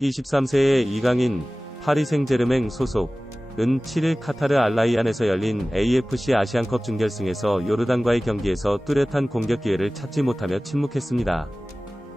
23세의 이강인, 파리 생제르맹 소속, 은 7일 카타르 알라이안에서 열린 AFC 아시안컵 준결승에서 요르단과의 경기에서 뚜렷한 공격 기회를 찾지 못하며 침묵했습니다.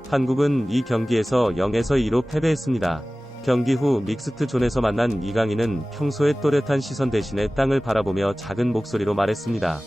한국은 이 경기에서 0에서 2로 패배했습니다. 경기 후 믹스트 존에서 만난 이강인은 평소의 또렷한 시선 대신에 땅을 바라보며 작은 목소리로 말했습니다.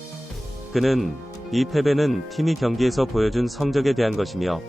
그는 이 패배는 팀이 경기에서 보여준 성적에 대한 것이며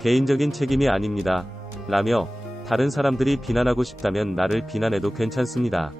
개인적인 책임이 아닙니다. 라며 다른 사람들이 비난하고 싶다면 나를 비난해도 괜찮습니다.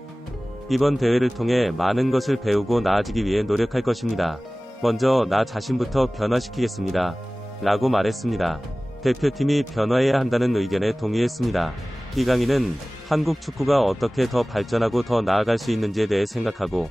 이번 대회를 통해 많은 것을 배우고 나아지기 위해 노력할 것입니다. 먼저 나 자신부터 변화시키겠습니다. 라고 말했습니다. 대표팀이 변화해야 한다는 의견에 동의했습니다. 이강인은 한국 축구가 어떻게 더 발전하고 더 나아갈 수 있는지에 대해 생각하고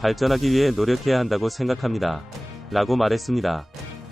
발전하기 위해 노력해야 한다고 생각합니다. 라고 말했습니다.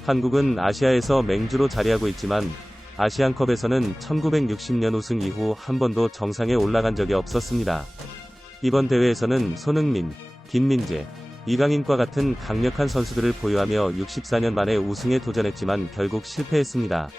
한국은 아시아에서 맹주로 자리하고 있지만 아시안컵에서는 1960년 우승 이후 한 번도 정상에 올라간 적이 없었습니다. 이번 대회에서는 손흥민, 김민재, 이강인과 같은 강력한 선수들을 보유하며 64년 만에 우승에 도전했지만 결국 실패했습니다.